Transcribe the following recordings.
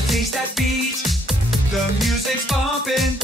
taste that beat. The music's bumping.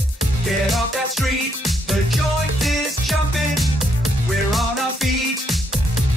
Get off that street. The joint is jumping. We're on our feet.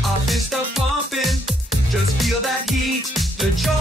Our fists are pumping. Just feel that heat. The joint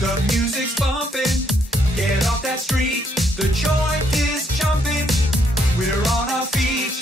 The music's bumping. Get off that street. The joint is jumping. We're on our feet.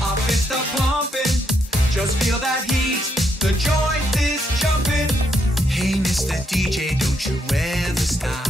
Our fists are pumping. Just feel that heat. The joint is jumping. Hey, Mr. DJ, don't you ever stop.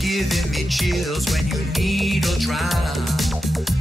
Giving me chills when you needle drop.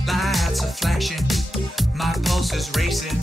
Lights are flashing. My pulse is racing.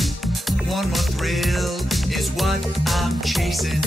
One more thrill is what I'm chasing.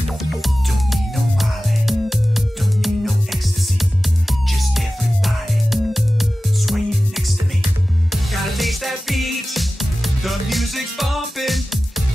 Music's bumping.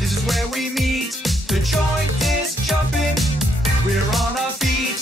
This is where we meet. The joint is jumping. We're on our feet.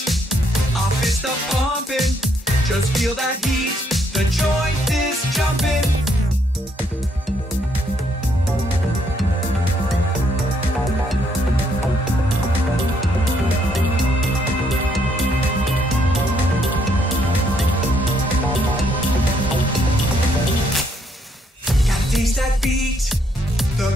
Our fists are pumping. Just feel that heat. The joint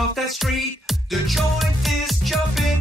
off that street. The joint is jumping.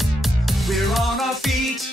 We're on our feet.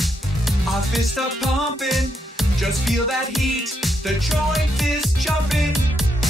Our fists are pumping. Just feel that heat. The joint is jumping.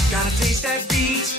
Gotta taste that beat.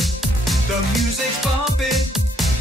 The music's bumping.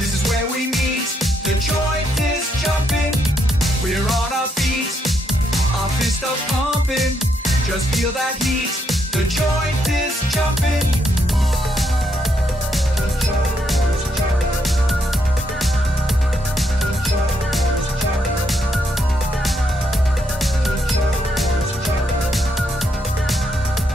This is where we meet. The joint is jumping. We're on our feet. Our fists are pumping. Just feel that heat. The joint is jumping.